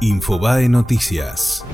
Infobae Noticias.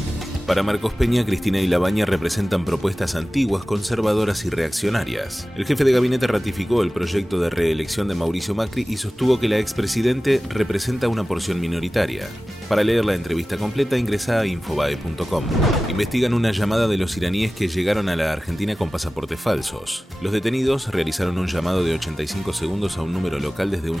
Para Marcos Peña, Cristina y Labaña representan propuestas antiguas, conservadoras y reaccionarias. El jefe de gabinete ratificó el proyecto de reelección de Mauricio Macri y sostuvo que la expresidente representa una porción minoritaria. Para leer la entrevista completa ingresa a infobae.com. Investigan una llamada de los iraníes que llegaron a la Argentina con pasaportes falsos. Los detenidos realizaron un llamado de 85 segundos a un número local desde un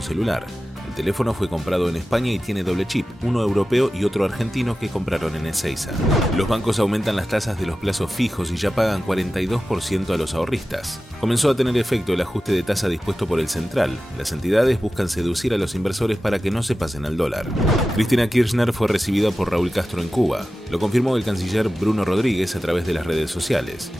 celular. El teléfono fue comprado en España y tiene doble chip, uno europeo y otro argentino que compraron en Ezeiza. Los bancos aumentan las tasas de los plazos fijos y ya pagan 42% a los ahorristas. Comenzó a tener efecto el ajuste de tasa dispuesto por el central. Las entidades buscan seducir a los inversores para que no se pasen al dólar. Cristina Kirchner fue recibida por Raúl Castro en Cuba. Lo confirmó el canciller Bruno Rodríguez a través de las redes sociales.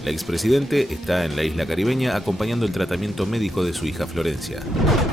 La expresidente está en la isla caribeña acompañando el tratamiento médico de su hija Florencia.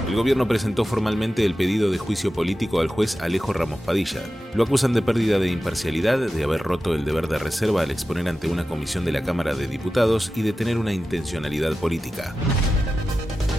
El gobierno presentó formalmente el pedido de juicio político al juez Alejo Ramos Padilla. Lo acusan de pérdida de imparcialidad, de haber roto el deber de reserva al exponer ante una comisión de la Cámara de Diputados y de tener una intencionalidad política.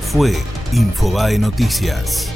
Fue Infobae Noticias.